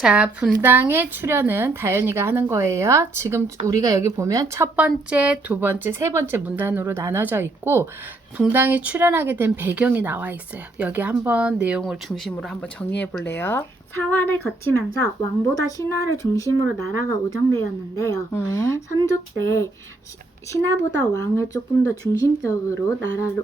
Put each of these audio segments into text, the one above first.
자, 분당의 출연은 다현이가 하는 거예요. 지금 우리가 여기 보면 첫 번째, 두 번째, 세 번째 문단으로 나눠져 있고 분당이 출연하게 된 배경이 나와 있어요. 여기 한번 내용을 중심으로 한번 정리해 볼래요? 사활을 거치면서 왕보다 신하를 중심으로 나라가 우정되었는데요. 음. 선조 때 시- 신하보다 왕을 조금 더 중심적으로 나라를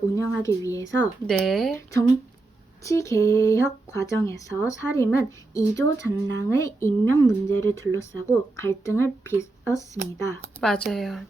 운영하기 위해서 네. 정 치 개혁 과정에서 사림은 이조 전랑의 임명 문제를 둘러싸고 갈등을 빚었습니다. 맞아요.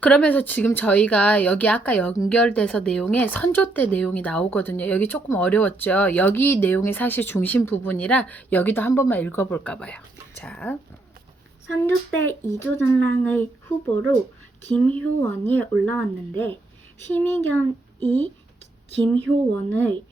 그러면서 지금 저희가 여기 아까 연결돼서 내용에 선조 때 내용이 나오거든요. 여기 조금 어려웠죠. 여기 내용이 사실 중심 부분이라 여기도 한 번만 읽어볼까 봐요. 자, 선조 때 이조 전랑의 후보로 김효원이 올라왔는데 심의겸이 김효원의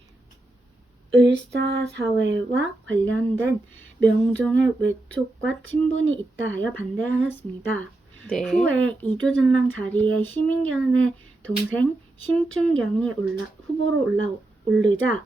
을사사회와 관련된 명종의 외촉과 친분이 있다 하여 반대하였습니다. 네. 후에 이조전랑 자리에 심인견의 동생 심춘경이 올라, 후보로 올라, 오르자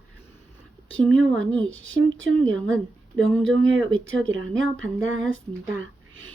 김효원이 심춘경은 명종의 외척이라며 반대하였습니다.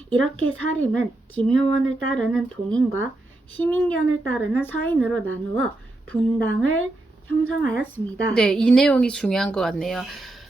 이렇게 사림은 김효원을 따르는 동인과 심인견을 따르는 서인으로 나누어 분당을 형성하였습니다. 네, 이 내용이 중요한 것 같네요.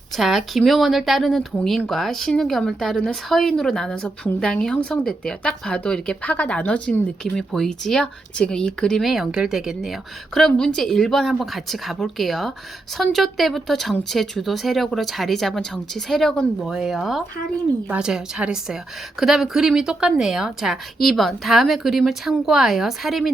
자, 김효원을 따르는 동인과 신우겸을 따르는 서인으로 나눠서 붕당이 형성됐대요. 딱 봐도 이렇게 파가 나눠지는 느낌이 보이지요? 지금 이 그림에 연결되겠네요. 그럼 문제 1번 한번 같이 가볼게요. 선조 때부터 정치의 주도 세력으로 자리 잡은 정치 세력은 뭐예요? 사림이요. 맞아요. 잘했어요. 그 다음에 그림이 똑같네요. 자, 2번. 다음의 그림을 참고하여 사림이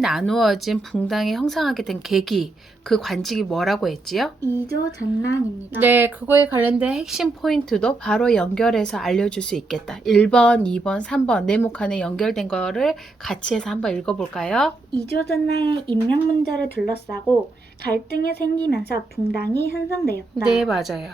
나누어진 붕당이 형성하게 된 계기. 그 관직이 뭐라고 했지요? 이조 전랑입니다. 네, 그거에 관련 된 핵심 포인트도 바로 연결해서 알려줄 수 있겠다. 1번, 2번, 3번 네모칸에 연결된 거를 같이 해서 한번 읽어볼까요? 이조전랑의 임명 문제를 둘러싸고 갈등이 생기면서 붕당이 형성되었다. 네, 맞아요.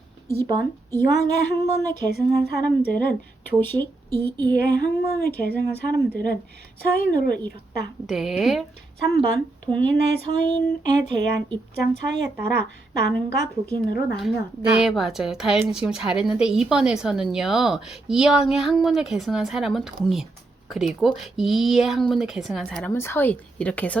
2번 이왕의 학문을 계승한 사람들은 조식, 이이의 학문을 계승한 사람들은 서인으로 이뤘다. 네, 3번 동인의 서인에 대한 입장 차이에 따라 남인과 북인으로 나누었다. 네, 맞아요. 다현이 지금 잘했는데 2번에서는요, 이왕의 학문을 계승한 사람은 동인. 그리고 이의 학문을 계승한 사람은 서인. 이렇게 해서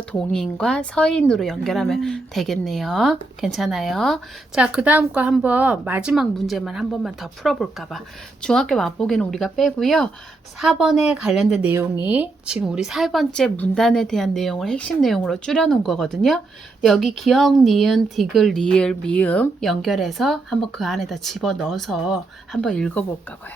동인과 서인으로 연결하면 음, 되겠네요. 괜찮아요. 자, 그 다음 거 한번 마지막 문제만 한 번만 더 풀어볼까봐. 중학교 맛보기는 우리가 빼고요. 4번에 관련된 내용이 지금 우리 4번째 문단에 대한 내용을 핵심 내용으로 줄여놓은 거거든요. 여기 기억, 니은, 디귿, 리을, 미음 연결해서 한번 그 안에다 집어 넣어서 한번 읽어볼까 봐요.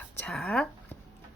자,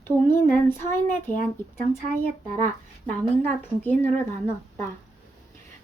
동인은 서인에 대한 입장 차이에 따라 남인과 북인으로 나누었다.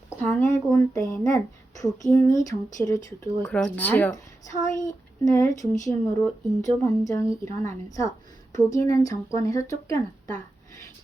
광해군 때에는 북인이 정치를 주도했지만 그렇지요. 서인을 중심으로 인조 반정이 일어나면서 북인은 정권에서 쫓겨났다.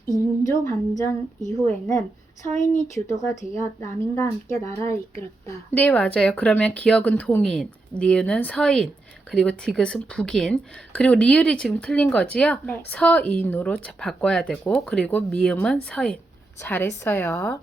인조 반정 이후에는 서인이 주도가 되어 남인과 함께 나라를 이끌었다. 네, 맞아요. 그러면 기억은 동인, 니은은 서인, 그리고 디귿은 북인, 그리고 리을이 지금 틀린 거지요? 네. 서인으로 자- 바꿔야 되고, 그리고 미음은 서인. 잘했어요.